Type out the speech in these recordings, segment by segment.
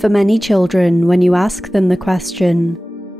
For many children, when you ask them the question,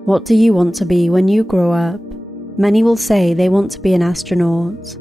What do you want to be when you grow up? many will say they want to be an astronaut.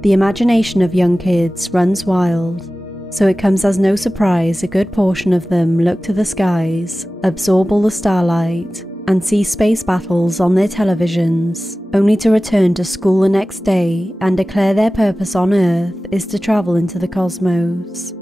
The imagination of young kids runs wild, so it comes as no surprise a good portion of them look to the skies, absorb all the starlight, and see space battles on their televisions, only to return to school the next day and declare their purpose on Earth is to travel into the cosmos.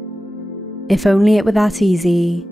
If only it were that easy.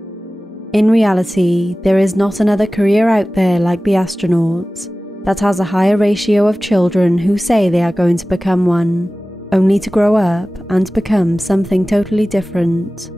In reality, there is not another career out there like the astronauts that has a higher ratio of children who say they are going to become one, only to grow up and become something totally different.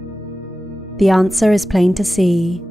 The answer is plain to see.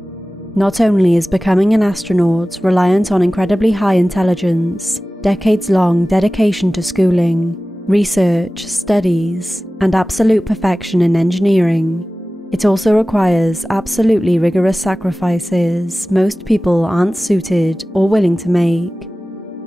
Not only is becoming an astronaut reliant on incredibly high intelligence, decades long dedication to schooling, research, studies, and absolute perfection in engineering, it also requires absolutely rigorous sacrifices most people aren't suited or willing to make.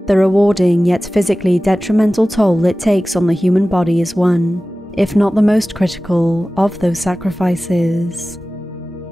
The rewarding yet physically detrimental toll it takes on the human body is one, if not the most critical, of those sacrifices.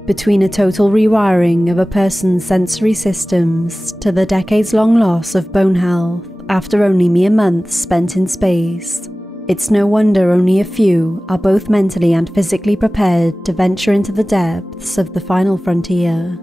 Between a total rewiring of a person's sensory systems to the decades long loss of bone health after only mere months spent in space, it's no wonder only a few are both mentally and physically prepared to venture into the depths of the final frontier.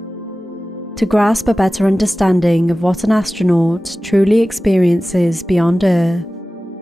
To grasp a better understanding of what an astronaut truly experiences beyond Earth,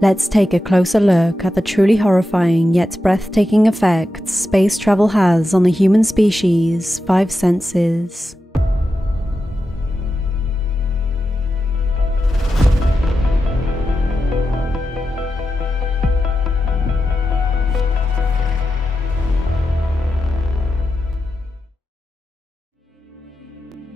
let's take a closer look at the truly horrifying yet breathtaking effects space travel has on the human species' five senses.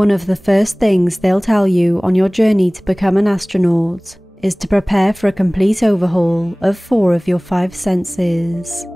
One of the first things they'll tell you on your journey to become an astronaut is to prepare for a complete overhaul of four of your five senses.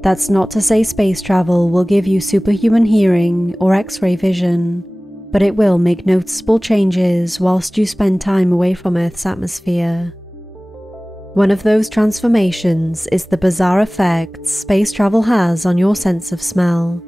That's not to say space travel will give you superhuman hearing or x ray vision, but it will make noticeable changes whilst you spend time away from Earth's atmosphere. One of those transformations is the bizarre effects space travel has on your sense of smell,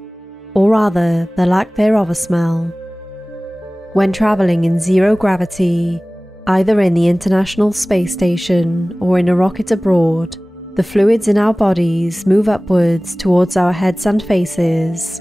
or rather, the lack thereof of a smell. When travelling in zero gravity, either in the International Space Station or in a rocket abroad, the fluids in our bodies move upwards towards our heads and faces.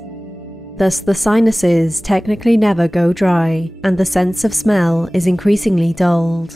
Thus, the sinuses technically never go dry, and the sense of smell is increasingly dulled.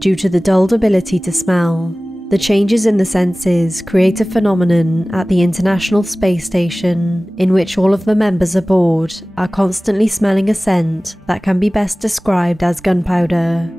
Due to the dulled ability to smell, the changes in the senses create a phenomenon at the International Space Station in which all of the members aboard are constantly smelling a scent that can be best described as gunpowder.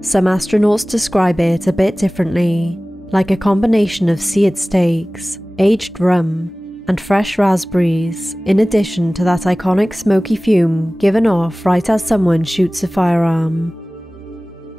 Some astronauts describe it a bit differently, like a combination of seared steaks, aged rum, and fresh raspberries, in addition to that iconic smoky fume given off right as someone shoots a firearm.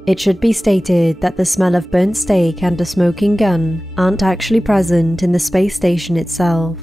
It should be stated that the smell of burnt steak and a smoking gun aren't actually present in the space station itself.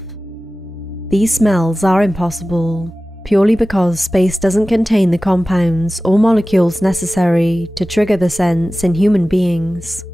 These smells are impossible, purely because space doesn't contain the compounds or molecules necessary to trigger the sense in human beings.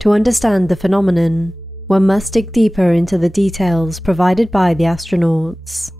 To understand the phenomenon, one must dig deeper into the details provided by the astronauts.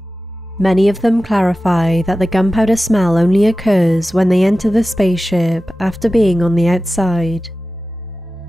Many of them clarify that the gunpowder smell only occurs when they enter the spaceship after being on the outside.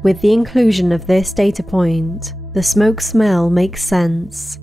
With the inclusion of this data point, the smoke smell makes sense.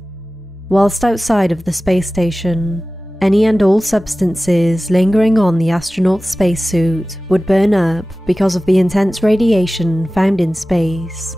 Whilst outside of the space station, any and all substances lingering on the astronaut's spacesuit would burn up because of the intense radiation found in space.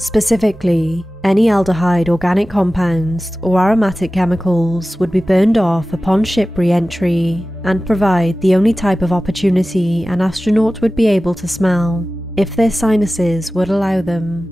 Specifically, any aldehyde organic compounds or aromatic chemicals would be burned off upon ship re entry and provide the only type of opportunity an astronaut would be able to smell, if their sinuses would allow them.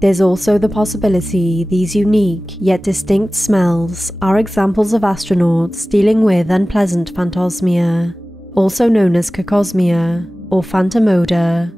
There's also the possibility these unique yet distinct smells are examples of astronauts dealing with unpleasant phantosmia, also known as cacosmia or phantom odour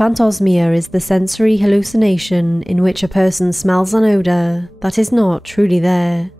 Phantosmia is the sensory hallucination in which a person smells an odour that is not truly there,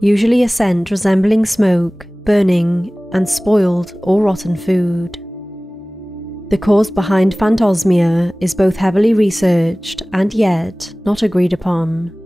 usually a scent resembling smoke, burning, and spoiled or rotten food. The cause behind phantosmia is both heavily researched and yet not agreed upon.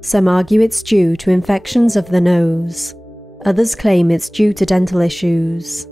Some argue it's due to infections of the nose, others claim it's due to dental issues.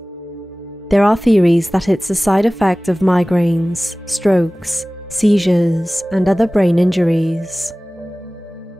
There are theories that it's a side effect of migraines, strokes, seizures, and other brain injuries.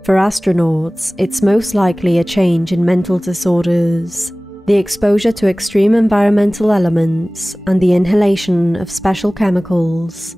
For astronauts, it's most likely a change in mental disorders, the exposure to extreme environmental elements, and the inhalation of special chemicals.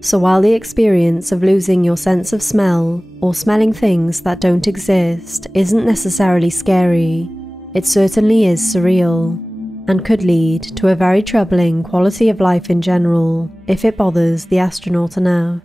So while the experience of losing your sense of smell or smelling things that don't exist isn't necessarily scary, it certainly is surreal and could lead to a very troubling quality of life in general if it bothers the astronaut enough.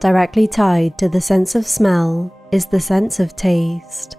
Directly tied to the sense of smell is the sense of taste.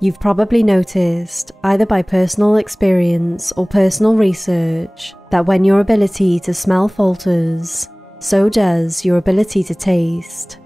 You've probably noticed, either by personal experience or personal research, that when your ability to smell falters, so does your ability to taste.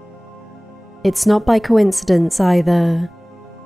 It's not by coincidence either.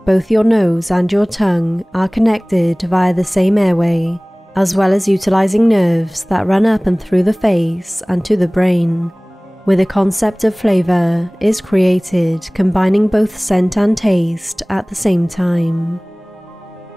Both your nose and your tongue are connected via the same airway, as well as utilizing nerves that run up and through the face and to the brain, where the concept of flavor is created combining both scent and taste at the same time.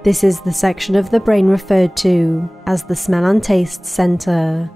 This is the section of the brain referred to as the smell and taste center.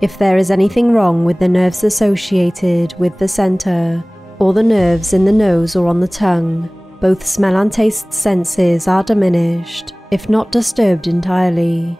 If there is anything wrong with the nerves associated with the center, or the nerves in the nose or on the tongue, both smell and taste senses are diminished, if not disturbed entirely.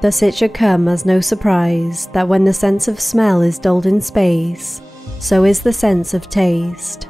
Thus, it should come as no surprise that when the sense of smell is dulled in space, so is the sense of taste.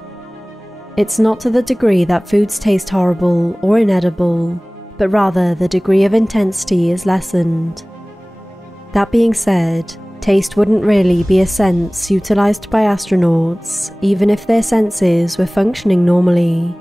It's not to the degree that foods taste horrible or inedible, but rather the degree of intensity is lessened. That being said, Taste wouldn't really be a sense utilised by astronauts, even if their senses were functioning normally.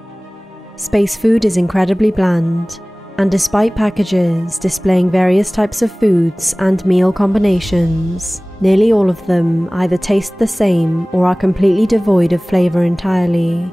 Space food is incredibly bland, and despite packages displaying various types of foods and meal combinations, nearly all of them either taste the same or are completely devoid of flavour entirely.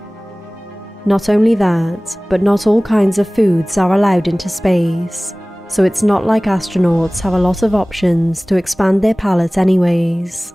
Not only that, but not all kinds of foods are allowed into space, so it's not like astronauts have a lot of options to expand their palate anyways.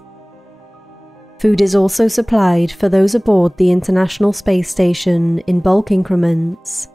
Food is also supplied for those aboard the International Space Station in bulk increments,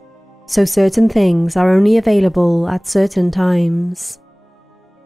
so certain things are only available at certain times.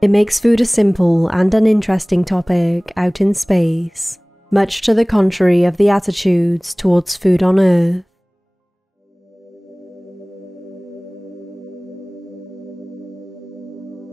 It makes food a simple and uninteresting topic out in space, much to the contrary of the attitudes towards food on Earth.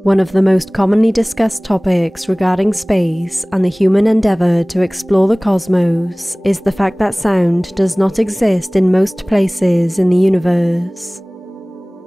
One of the most commonly discussed topics regarding space and the human endeavour to explore the cosmos is the fact that sound does not exist in most places in the universe.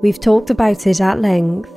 We've talked about it at length,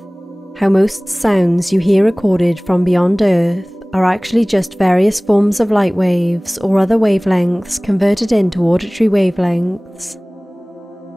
how most sounds you hear recorded from beyond Earth are actually just various forms of light waves or other wavelengths converted into auditory wavelengths.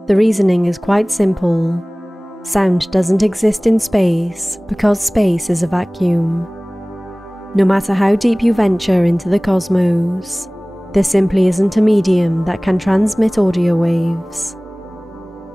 The reasoning is quite simple Sound doesn't exist in space because space is a vacuum. No matter how deep you venture into the cosmos, there simply isn't a medium that can transmit audio waves.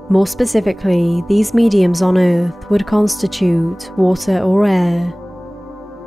More specifically, these mediums on Earth would constitute water or air.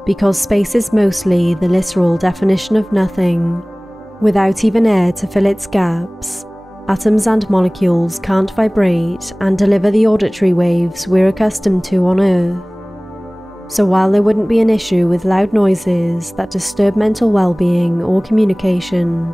Because space is mostly the literal definition of nothing, without even air to fill its gaps, Atoms and molecules can't vibrate and deliver the auditory waves we're accustomed to on Earth. So while there wouldn't be an issue with loud noises that disturb mental well-being or communication,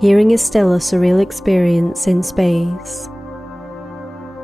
hearing is still a surreal experience in space.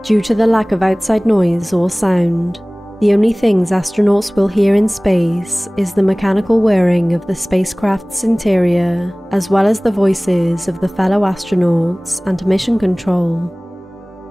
Due to the lack of outside noise or sound, the only things astronauts will hear in space is the mechanical whirring of the spacecraft's interior, as well as the voices of the fellow astronauts and mission control.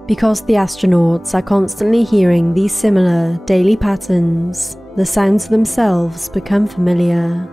Because the astronauts are constantly hearing these similar daily patterns, the sounds themselves become familiar.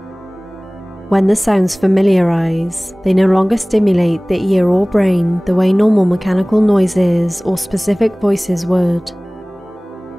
When the sounds familiarize, they no longer stimulate the ear or brain the way normal mechanical noises or specific voices would.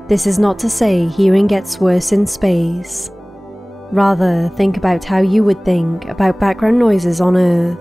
This is not to say hearing gets worse in space. Rather, think about how you would think about background noises on Earth.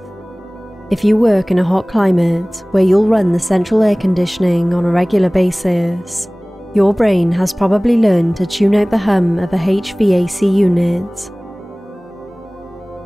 If you work in a hot climate where you'll run the central air conditioning on a regular basis, your brain has probably learned to tune out the hum of a HVAC unit.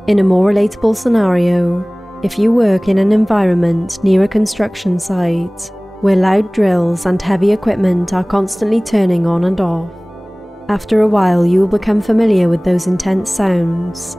In a more relatable scenario, if you work in an environment near a construction site where loud drills and heavy equipment are constantly turning on and off, after a while you will become familiar with those intense sounds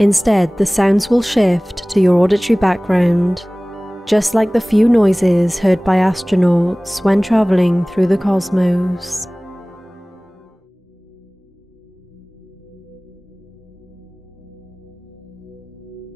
Instead, the sounds will shift to your auditory background, just like the few noises heard by astronauts when traveling through the cosmos.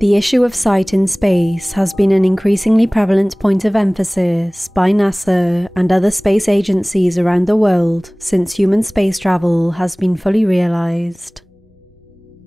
The issue of sight in space has been an increasingly prevalent point of emphasis by NASA and other space agencies around the world since human space travel has been fully realized.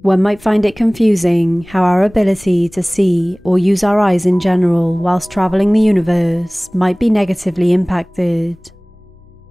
One might find it confusing how our ability to see or use our eyes in general whilst travelling the universe might be negatively impacted.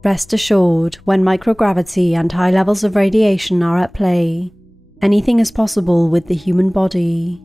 Rest assured, when microgravity and high levels of radiation are at play, anything is possible with the human body.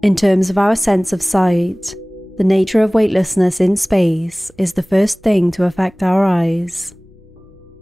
In terms of our sense of sight, the nature of weightlessness in space is the first thing to affect our eyes.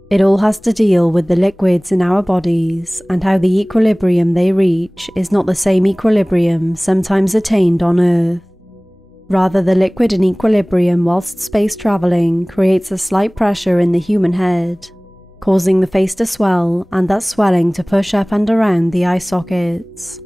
It all has to deal with the liquids in our bodies and how the equilibrium they reach is not the same equilibrium sometimes attained on Earth. Rather, the liquid in equilibrium whilst space travelling creates a slight pressure in the human head, causing the face to swell and that swelling to push up and around the eye sockets.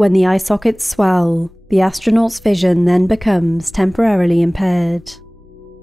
When the eye sockets swell, the astronaut's vision then becomes temporarily impaired.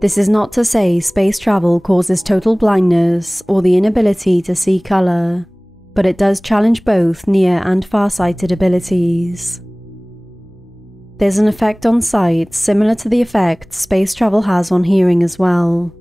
This is not to say space travel causes total blindness or the inability to see colour, but it does challenge both near and far-sighted abilities. There's an effect on sight similar to the effect space travel has on hearing as well.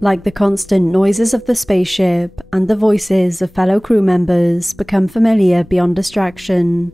Like the constant noises of the spaceship and the voices of fellow crew members become familiar beyond distraction,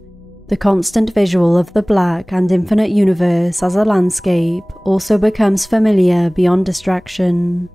the constant visual of the black and infinite universe as a landscape also becomes familiar beyond distraction.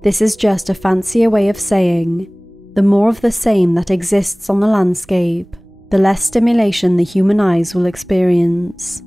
This is just a fancier way of saying the more of the same that exists on the landscape, the less stimulation the human eyes will experience.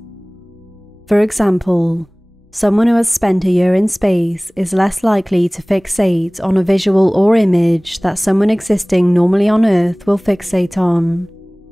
For example, someone who has spent a year in space is less likely to fixate on a visual or image that someone existing normally on Earth will fixate on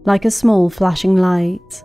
like a small flashing light.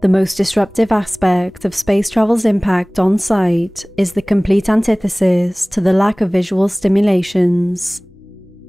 The most disruptive aspect of space travel's impact on sight is the complete antithesis to the lack of visual stimulations.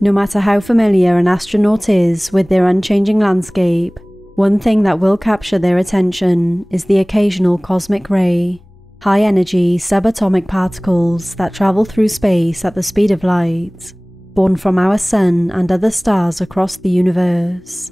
No matter how familiar an astronaut is with their unchanging landscape, one thing that will capture their attention is the occasional cosmic ray, high energy subatomic particles that travel through space at the speed of light, born from our Sun and other stars across the universe.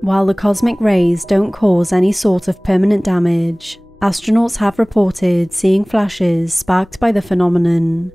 While the cosmic rays don't cause any sort of permanent damage, astronauts have reported seeing flashes sparked by the phenomenon.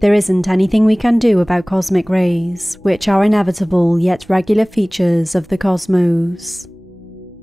There isn't anything we can do about cosmic rays, which are inevitable yet regular features of the cosmos.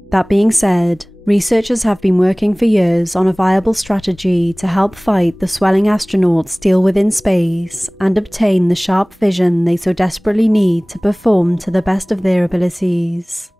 That being said, researchers have been working for years on a viable strategy to help fight the swelling astronauts deal within space and obtain the sharp vision they so desperately need to perform to the best of their abilities.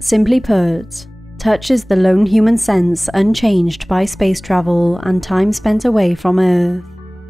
Simply put, touch is the lone human sense unchanged by space travel and time spent away from Earth,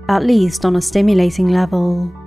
at least on a stimulating level.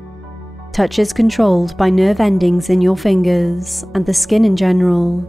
Touch is controlled by nerve endings in your fingers and the skin in general,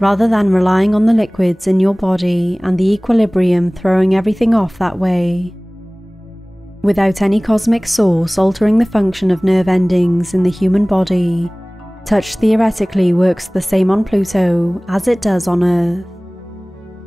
rather than relying on the liquids in your body and the equilibrium throwing everything off that way. Without any cosmic source altering the function of nerve endings in the human body, touch theoretically works the same on Pluto as it does on Earth.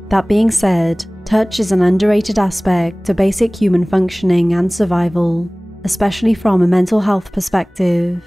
That being said, touch is an underrated aspect to basic human functioning and survival especially from a mental health perspective.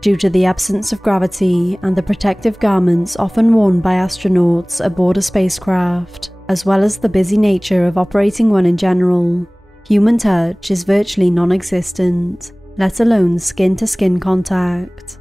Due to the absence of gravity and the protective garments often worn by astronauts aboard a spacecraft, as well as the busy nature of operating one in general, human touch is virtually non existent, let alone skin to skin contact.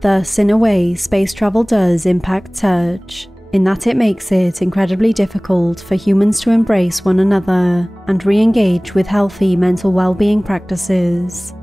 Thus, in a way, space travel does impact touch, in that it makes it incredibly difficult for humans to embrace one another and re engage with healthy mental well being practices.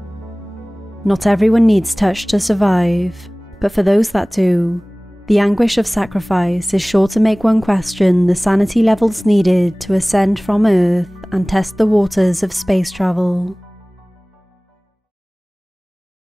Not everyone needs touch to survive, but for those that do, the anguish of sacrifice is sure to make one question the sanity levels needed to ascend from Earth and test the waters of space travel.